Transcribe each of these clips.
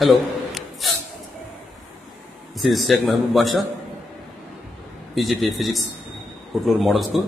Hello, this is Shaik Mahaboob Basha, PGT Physics, Putlur Model School.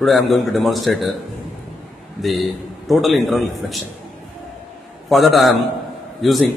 Today I am going to demonstrate uh, the total internal reflection. For that I am using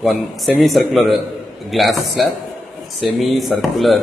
one semicircular glass slab, semicircular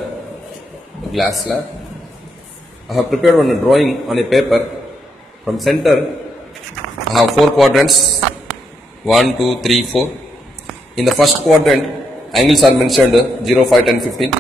glass slab. I have prepared one drawing on a paper. From center, I have four quadrants 1, 2, 3, 4. In the first quadrant, angles are mentioned uh, 0, 5, 10, 15.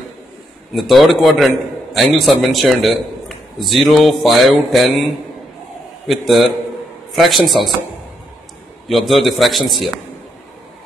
In the third quadrant, angles are mentioned uh, 0, 5, 10 with uh, fractions also. You observe the fractions here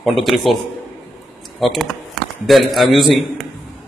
1, 2, 3, 4. Okay. Then I am using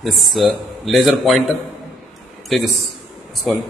this uh, laser pointer. Take this, this one,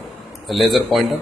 a laser pointer.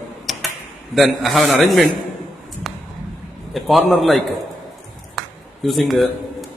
Then I have an arrangement, a corner like using a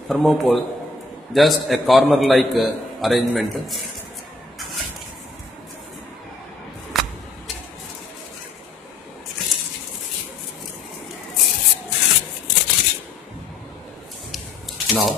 thermocol just a corner like arrangement. Now,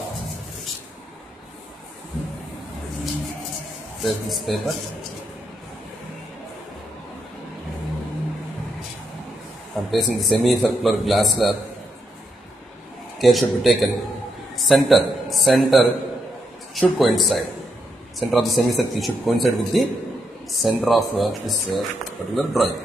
there's this paper. I'm placing the semicircular glass slab. Care should be taken. Center, center should coincide. Center of the semicircle should coincide with the center of uh, this uh, particular drawing.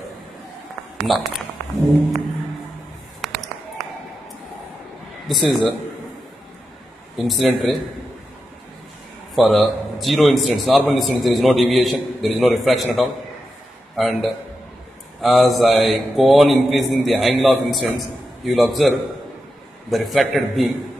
Now, this is a incident ray for uh, zero incidence. Normal incidence, there is no deviation, there is no refraction at all, and uh, as I go on increasing the angle of incidence, you will observe the refracted beam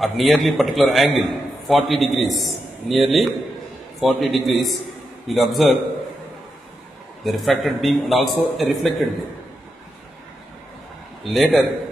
at nearly particular angle, 40 degrees, nearly 40 degrees, you will observe the refracted beam and also a reflected beam. Later,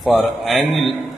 for angle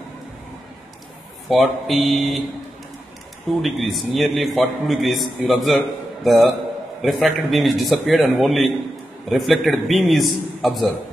42 degrees, nearly 42 degrees, you will observe the refracted beam is disappeared and only reflected beam is observed.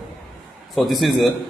So this is a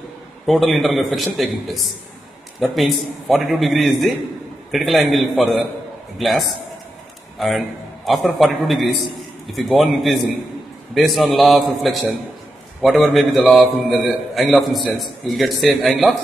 total internal reflection taking place. That means 42 degree is the critical angle for the glass and after 42 degrees if you go on increasing based on law of reflection whatever may be the law of the angle of incidence you will get same angle of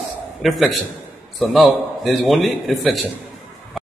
reflection. So now there is only reflection.